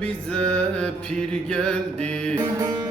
bize pir geldi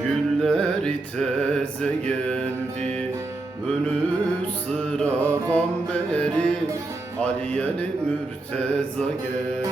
Gülleri teze geldi. Önü sıra gamberi Aliyeli mürteza geldi.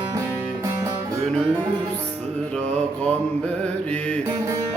Önü sıra gamberi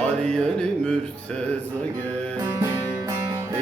Aliyeli mürteza geldi.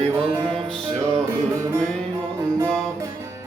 Eyvallah şahım eyvallah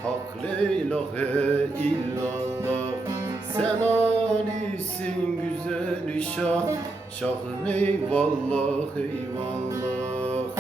Hak la ilahe illallah. Sen alisin güzel şah Şahım eyvallah eyvallah.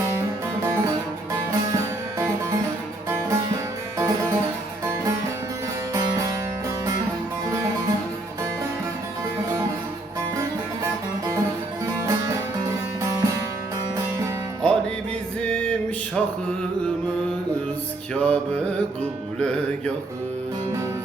Ali bizim şahımız Kabe kıblegahımız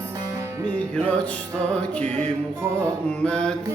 Mihraçtaki Muhammed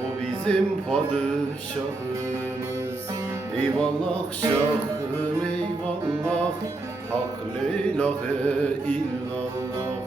O bizim padişahımız. Eyvallah şahım eyvallah Hak la ilahe illallah.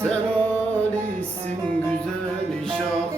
Sen alisin güzel şah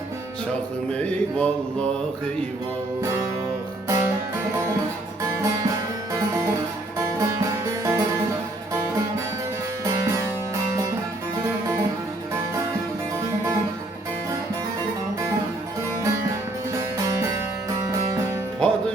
Şahım eyvallah eyvallah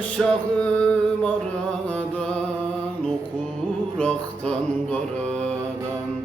Padişahım aradan okur aktan karadan.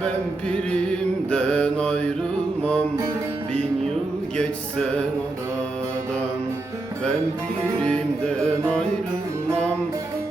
Ben pirimden ayrılmam bin yıl geçsen aradan. Ben pirimden ayrılmam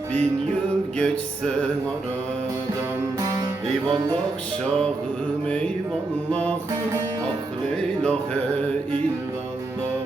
bin yıl geçsen aradan. Eyvallah şahım eyvallah. Hak la ilahe illallah.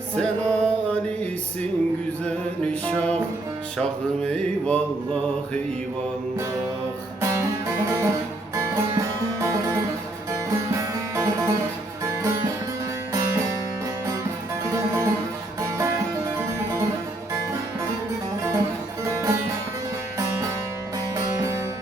Sen şah Şahım eyvallah eyvallah.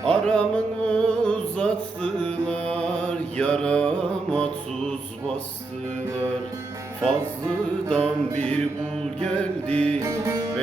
Aramın uzattılar, yarama tuz bastılar. Fazlıdan bir bul geldi,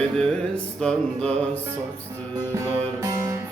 Bedestanda sattılar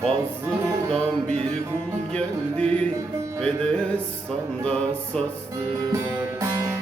Fazlıdan bir bul geldi, Bedestanda sattılar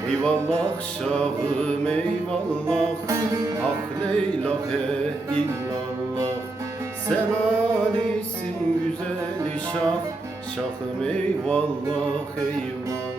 Eyvallah şahım eyvallah, Hak la ilahe illallah. Sen alisin güzel şah. Şahım eyvallah eyvallah